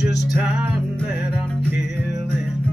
just time that I'm killing.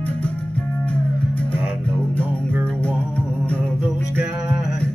I'm no longer one of those guys.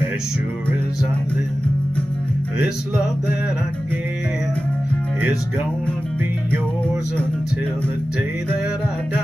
As sure as I live, this love that I give is gonna be yours until the day that I die.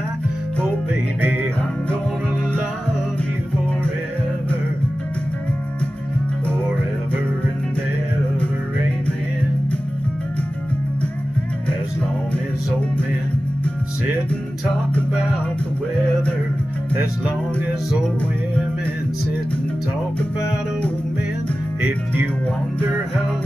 As long as old men sit and talk about the weather, as long as old women sit and talk about old men. If you wonder how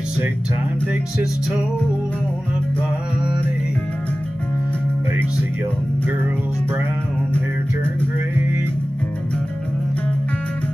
They say time takes its toll on a body, makes a young girl's brown hair turn gray.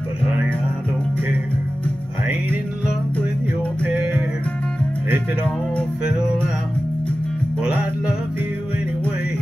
But honey, I don't care. I ain't in love with your hair. If it all fell out, well, I'd love you anyway.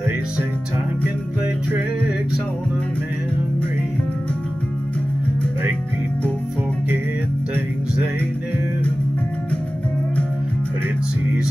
They say time can play tricks on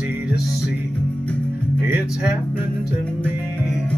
easy to see it's happening to me.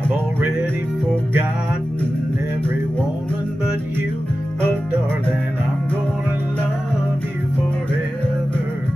I've already forgotten every woman but you. Oh, darling, I'm gonna love you forever,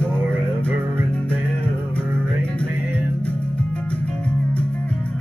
forever and ever. Amen.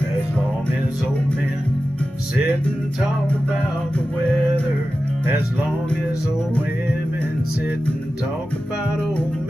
As long as old men sit and talk about the weather, as long as old women sit and talk about old men.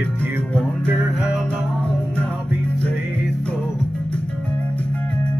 If you wonder how long I'll be faithful,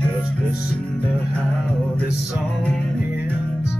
just listen to how this song ends.